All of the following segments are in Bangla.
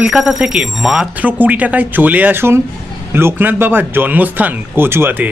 কলকাতা থেকে মাত্র কুড়ি টাকায় চলে আসুন লোকনাথ বাবার জন্মস্থান কচুয়াতে।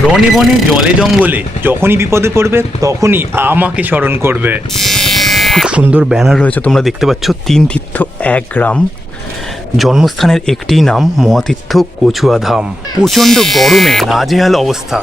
রনে বনে, জলে জঙ্গলে, যখনই বিপদে পড়বে, তখনই আমাকে স্মরণ করবে। খুব সুন্দর ব্যানার রয়েছে, তোমরা দেখতে পাচ্ছ, তিন তীর্থ, এক গ্রাম। জন্মস্থানের একটি নাম, মহাতীর্থ কচুয়া ধাম প্রচণ্ড গরমে নাজেহাল অবস্থা।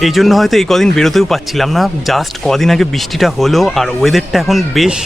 এই জন্য হয়তো এই কদিন বেরোতেও পাচ্ছিলাম না, জাস্ট কদিন আগে বৃষ্টিটা হলো, আর ওয়েদারটা এখন বেশ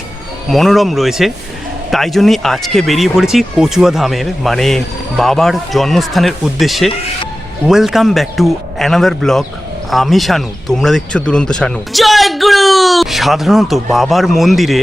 মনোরম রয়েছে। তাই জন্যই আজকে বেরিয়ে পড়েছি কচুয়া ধামের মানে বাবার জন্মস্থানের উদ্দেশ্যে। Welcome back to another blog আমি শানু তোমরা দেখছ দুরন্ত শানু। সাধারণত বাবার মন্দিরে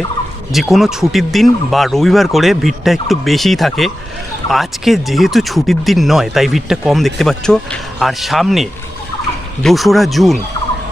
যে কোনো ছুটির দিন বা রবিবার করে ভিড়টা একটু বেশিই থাকে। আজকে যেহেতু ছুটির দিন নয় তাই ভিড়টা কম দেখতে পাচ্ছ। আর সামনে দোসরা জুন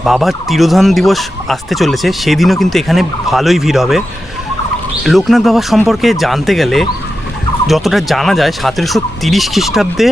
বাবার তিরোধান দিবস আসতে চলেছে সেদিনও কিন্তু এখানে ভালোই ভিড় হবে। লোকনাথ বাবা সম্পর্কে জানতে গেলে যতটা জানা যায়, সতেরোশো তিরিশ খ্রিস্টাব্দে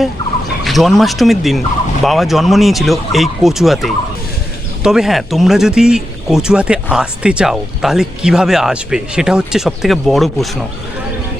জন্মাষ্টমীর দিন বাবা জন্ম নিয়েছিল এই কচুয়াতেই তবে হ্যাঁ তোমরা যদি কচুয়াতে আসতে চাও, তাহলে কীভাবে আসবে? সেটা হচ্ছে সবথেকে বড় প্রশ্ন।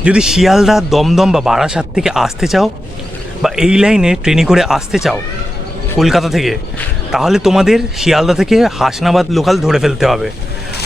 যদি শিয়ালদা, দমদম বা বারাসাত থেকে আসতে চাও বা এই লাইনে ট্রেনে করে আসতে চাও কলকাতা থেকে, তাহলে তোমাদের শিয়ালদা থেকে হাসনাবাদ লোকাল ধরে ফেলতে হবে।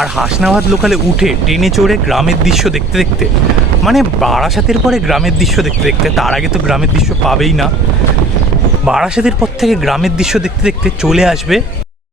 আর হাসনাবাদ লোকালে উঠে ট্রেনে চড়ে গ্রামের দৃশ্য দেখতে দেখতে মানে বারাসাতের পরে গ্রামের দৃশ্য দেখতে দেখতে, তার আগে তো গ্রামের দৃশ্য পাবেই না। বারাসাতের পর থেকে গ্রামের দৃশ্য দেখতে দেখতে চলে আসবে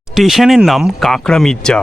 স্টেশনের নাম কাঁকড়া মির্জা।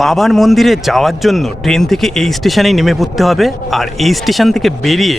বাবার মন্দিরে যাওয়ার জন্য ট্রেন থেকে এই স্টেশনেই নেমে পড়তে হবে আর এই স্টেশন থেকে বেরিয়ে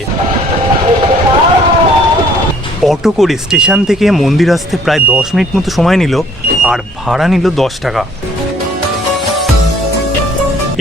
অটো করে স্টেশন থেকে মন্দির আসতে প্রায় দশ মিনিট মতো সময় নিল আর ভাড়া নিল দশ টাকা।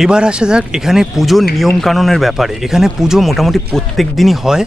এবার আসা যাক এখানে পুজোর নিয়ম কানুনের ব্যাপারে। এখানে পুজো মোটামুটি প্রত্যেক দিনই হয়,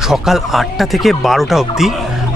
সকাল আটটা থেকে বারোটা অবধি।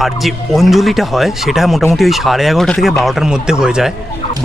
আর যে অঞ্জলিটা হয়, সেটা মোটামুটি ওই সাড়ে এগারোটা থেকে বারোটার মধ্যে হয়ে যায়।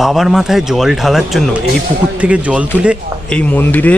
বাবার মাথায় জল ঢালার জন্য এই পুকুর থেকে জল তুলে এই মন্দিরে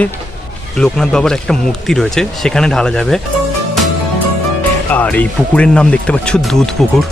লোকনাথ বাবার একটা মূর্তি রয়েছে, সেখানে ঢালা যাবে। আর এই পুকুরের নাম দেখতে পাচ্ছ দুধ পুকুর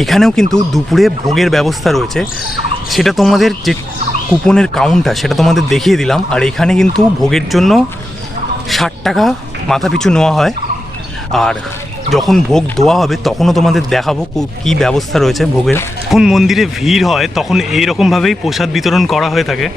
এখানেও কিন্তু দুপুরে ভোগের ব্যবস্থা রয়েছে। সেটা তোমাদের যে কুপনের কাউন্টটা সেটা তোমাদের দেখিয়ে দিলাম। আর এখানে কিন্তু ভোগের জন্য ষাট টাকা মাথা পিছু নেওয়া হয়। আর যখন ভোগ দেওয়া হবে, তখনও তোমাদের দেখাবো কু- ব্যবস্থা রয়েছে ভোগের। যখন মন্দিরে ভিড় হয়, তখন এইরকমভাবেই প্রসাদ বিতরণ করা হয়ে থাকে।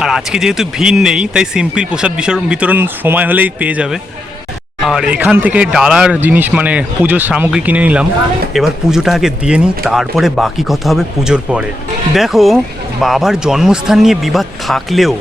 আর আজকে যেহেতু ভিড় নেই, তাই সিম্পল প্রসাদ বিতরণ সময় হলেই পেয়ে যাবে। আর এখান থেকে ডালার জিনিস মানে পুজোর সামগ্রী কিনে নিলাম। এবার পুজোটা আগে দিয়ে নিই, তারপরে বাকি কথা হবে পুজোর পরে। দেখো, বাবার জন্মস্থান নিয়ে বিবাদ থাকলেও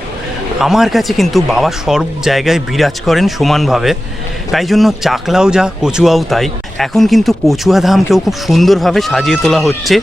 আমার কাছে কিন্তু বাবা সব জায়গায় বিরাজ করেন সমানভাবে। তাই জন্য চাকলাও যা, কচুয়াও তাই। এখন কিন্তু কচুয়া ধামকেও খুব সুন্দরভাবে সাজিয়ে তোলা হচ্ছে।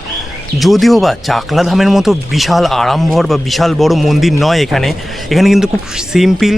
যদিও বা চাকলা ধামের মতো বিশাল আড়ম্বর বা বিশাল বড় মন্দির নয় এখানে। এখানে কিন্তু খুব সিম্পল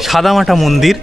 সাদামাটা মন্দির।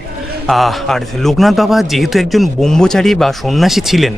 আর লোকনাথ বাবা যেহেতু একজন ব্রহ্মচারী বা সন্ন্যাসী ছিলেন,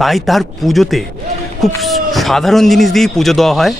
তাই তার পুজোতে খুব সাধারণ জিনিস দিয়েই পুজো দেওয়া হয়।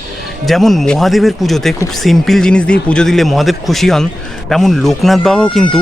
যেমন মহাদেবের পুজোতে খুব সিম্পল জিনিস দিয়ে পুজো দিলে মহাদেব খুশি হন, তেমন লোকনাথ বাবাও কিন্তু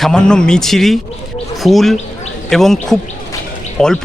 সামান্য মিছিরি, ফুল এবং খুব অল্প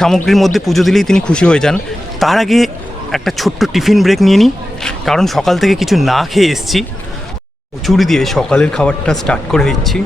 সামগ্রীর মধ্যে পুজো দিলেই তিনি খুশি হয়ে যান। তার আগে একটা ছোট্ট টিফিন ব্রেক নিয়ে নিই, কারণ সকাল থেকে কিছু না খেয়ে এসছি। কচুরি দিয়ে সকালের খাবারটা স্টার্ট করে দিচ্ছি।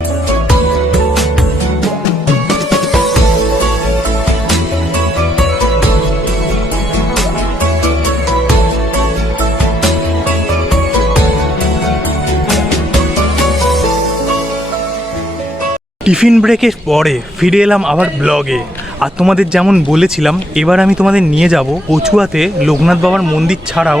টিফিন ব্রেকের পরে ফিরে এলাম আবার ব্লগে। আর তোমাদের যেমন বলেছিলাম, এবার আমি তোমাদের নিয়ে যাব কচুয়াতে লোকনাথ বাবার মন্দির ছাড়াও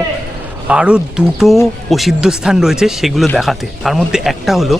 আরও দুটো প্রসিদ্ধ স্থান রয়েছে সেগুলো দেখাতে। তার মধ্যে একটা হলো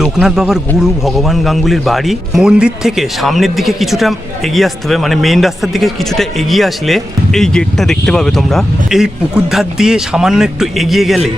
লোকনাথ বাবার গুরু ভগবান গাঙ্গুলির বাড়ি। মন্দির থেকে সামনের দিকে কিছুটা এগিয়ে আসতে হবে মানে মেন রাস্তার দিকে কিছুটা এগিয়ে আসলে এই গেটটা দেখতে পাবে তোমরা। এই পুকুর ধার দিয়ে সামান্য একটু এগিয়ে গেলেই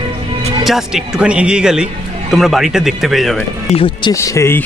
জাস্ট একটুখানি এগিয়ে গেলেই তোমরা বাড়িটা দেখতে পেয়ে যাবে। এই হচ্ছে সেই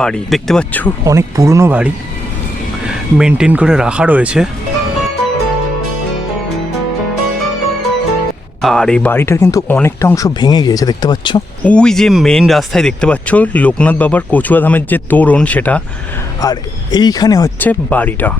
বাড়ি। দেখতে পাচ্ছ, অনেক পুরনো বাড়ি। মেনটেন করে রাখা রয়েছে। আর এই বাড়িটা কিন্তু অনেকটা অংশ ভেঙে গিয়েছে, দেখতে পাচ্ছ? ওই যে মেন রাস্তায় দেখতে পাচ্ছ, লোকনাথ বাবার কচুয়া ধামের যে তোরণ সেটা। আর এইখানে হচ্ছে বাড়িটা।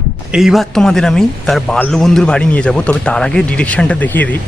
এইবার তোমাদের আমি তার বাল্যবন্ধুর বাড়ি নিয়ে যাব, তবে তার আগে ডিরেকশনটা দেখিয়ে দিই।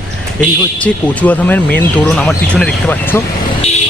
এই হচ্ছে কচুয়া ধামের মেন তোরণ, আমার পিছনে দেখতে পাচ্ছ।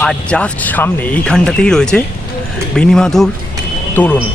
আর জাস্ট সামনে এইখানটাতেই রয়েছে বেনিমাধব তোরণ।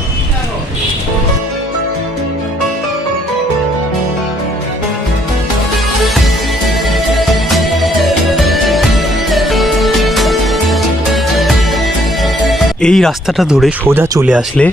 এই রাস্তাটা ধরে সোজা চলে আসলে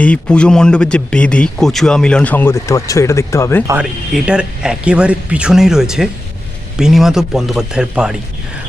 এই পুজো মণ্ডপের যে বেদি, কচুয়া মিলন সংঘ দেখতে পাচ্ছ, এটা দেখতে পাবে। আর এটার একেবারে পিছনেই রয়েছে বেনিমাধব বন্দ্যোপাধ্যায়ের বাড়ি।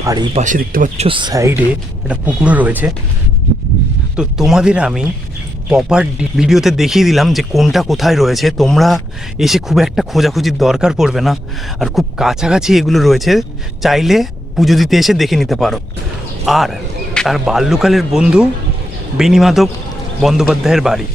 আর এই পাশে দেখতে পাচ্ছ সাইডে একটা পুকুরও রয়েছে। তো তোমাদের আমি প্রপার ভিডিওতে দেখিয়ে দিলাম যে কোনটা কোথায় রয়েছে। তোমরা এসে খুব একটা খোঁজাখুঁজির দরকার পড়বে না। আর খুব কাছাকাছি এগুলো রয়েছে, চাইলে পুজো দিতে এসে দেখে নিতে পারো। আর তার বাল্যকালের বন্ধু বেনিমাধব বন্দ্যোপাধ্যায়ের বাড়ি।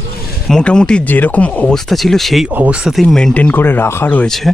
মোটামুটি যেরকম অবস্থা ছিল, সেই অবস্থাতেই মেনটেন করে রাখা রয়েছে।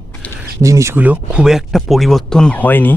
জিনিসগুলো খুব একটা পরিবর্তন হয়নি।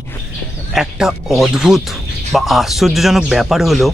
একটা অদ্ভুত বা আশ্চর্যজনক ব্যাপার হলো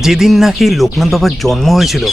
যেদিন নাকি লোকনাথ বাবার জন্ম হয়েছিল,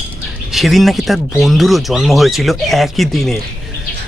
সেদিন নাকি তার বন্ধুরও জন্ম হয়েছিল একই দিনে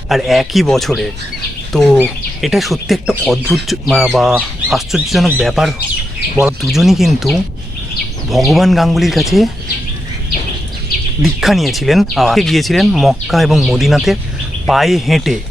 আর একই বছরে। তো এটা সত্যি একটা অদ্ভুত বা আশ্চর্যজনক ব্যাপার। বলা দুজনই কিন্তু ভগবান গাঙ্গুলির কাছে দীক্ষা নিয়েছিলেন। আর গিয়েছিলেন মক্কা এবং মদিনাতে পায়ে হেঁটে।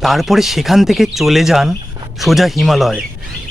তারপরে সেখান থেকে চলে যান সোজা হিমালয়ে।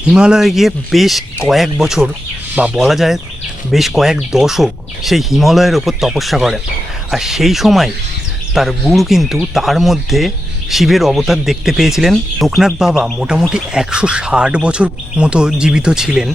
হিমালয়ে গিয়ে বেশ কয়েক বছর বা বলা যায় বেশ কয়েক দশক সেই হিমালয়ের ওপর তপস্যা করেন। আর সেই সময় তার গুরু কিন্তু তার মধ্যে শিবের অবতার দেখতে পেয়েছিলেন। লোকনাথ বাবা মোটামুটি একশো ষাট বছর মতো জীবিত ছিলেন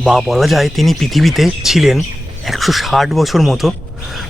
বা বলা যায় তিনি পৃথিবীতে ছিলেন একশো ষাট বছর মতো।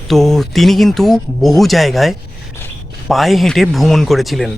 তো তিনি কিন্তু বহু জায়গায় পায়ে হেঁটে ভ্রমণ করেছিলেন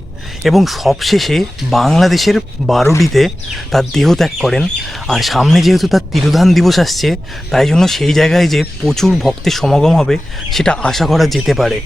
এবং সবশেষে বাংলাদেশের বারোডিতে তার দেহ ত্যাগ করেন। আর সামনে যেহেতু তার তিরোধান দিবস আসছে, তাই জন্য সেই জায়গায় যে প্রচুর ভক্তের সমাগম হবে, সেটা আশা করা যেতে পারে।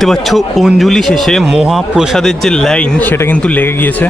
দেখতে পাচ্ছ অঞ্জলি শেষে মহাপ্রসাদের যে লাইন, সেটা কিন্তু লেগে গিয়েছে।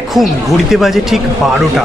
এখন ঘড়িতে বাজে ঠিক বারোটা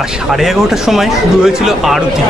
আর সাড়ে এগারোটার সময় শুরু হয়েছিল আরতি।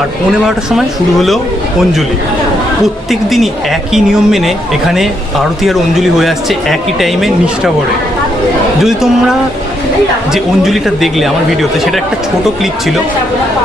আর পৌনে বারোটার সময় শুরু হলো অঞ্জলি। প্রত্যেক দিনই একই নিয়ম মেনে এখানে আরতি আর অঞ্জলি হয়ে আসছে একই টাইমে নিষ্ঠা ভরে। যদি তোমরা যে অঞ্জলিটা দেখলে আমার ভিডিওতে, সেটা একটা ছোট ক্লিপ ছিল।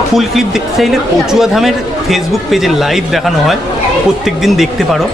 ফুল ক্লিপ দেখতে চাইলে কচুয়া ধামের ফেসবুক পেজে লাইভ দেখানো হয়। প্রত্যেক দিন দেখতে পারো।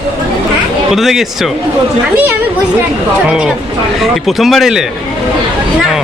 কোথা থেকে এসছো? আমি আমি ও। এই প্রথমবার এলে? ও।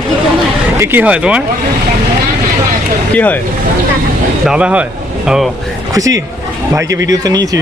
এ কি হয় তোমার? কি হয়? দাদা হয়? ও খুশি? ভাইকে ভিডিওতে নিয়েছি।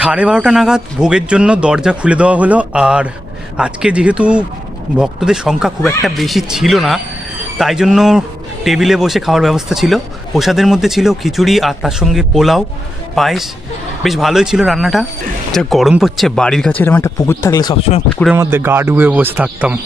সাড়ে বারোটা নাগাদ ভোগের জন্য দরজা খুলে দেওয়া হলো আর আজকে যেহেতু ভক্তদের সংখ্যা খুব একটা বেশি ছিল না তাই জন্য টেবিলে বসে খাওয়ার ব্যবস্থা ছিল। প্রসাদের মধ্যে ছিল খিচুড়ি আর তার সঙ্গে পোলাও, পায়েস। বেশ ভালোই ছিল রান্নাটা। যা গরম পড়ছে, বাড়ির কাছে এরকম একটা পুকুর থাকলে সবসময় পুকুরের মধ্যে গা ডুবে বসে থাকতাম।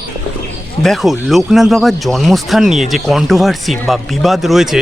দেখো, লোকনাথ বাবার জন্মস্থান নিয়ে যে কন্ট্রোভার্সি বা বিবাদ রয়েছে,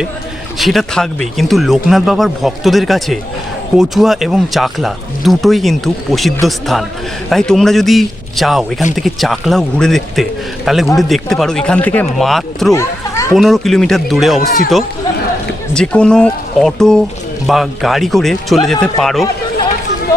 সেটা থাকবেই। কিন্তু লোকনাথ বাবার ভক্তদের কাছে কচুয়া এবং চাকলা দুটোই কিন্তু প্রসিদ্ধ স্থান। তাই তোমরা যদি চাও এখান থেকে চাকলাও ঘুরে দেখতে, তাহলে ঘুরে দেখতে পারো। এখান থেকে মাত্র পনেরো কিলোমিটার দূরে অবস্থিত যে কোনো অটো বা গাড়ি করে চলে যেতে পারো।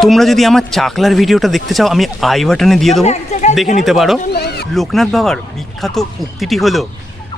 তোমরা যদি আমার চাকলার ভিডিওটা দেখতে চাও, আমি আই বাটনে দিয়ে দেবো। দেখে নিতে পারো। লোকনাথ বাবার বিখ্যাত উক্তিটি হলো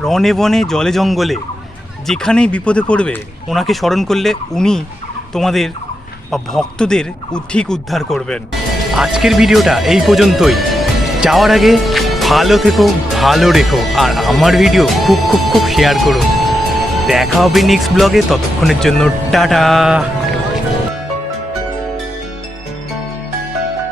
রনে বনে, জলে জঙ্গলে, যেখানেই বিপদে পড়বে, ওনাকে স্মরণ করলে উনি তোমাদের বা ভক্তদের ঠিক উদ্ধার করবেন। আজকের ভিডিওটা এই পর্যন্তই। যাওয়ার আগে ভালো থেকো, ভালো রেখো, আর আমার ভিডিও খুব খুব খুব শেয়ার করো। দেখা হবে নেক্সট ব্লগে ততক্ষণের জন্য টাটা।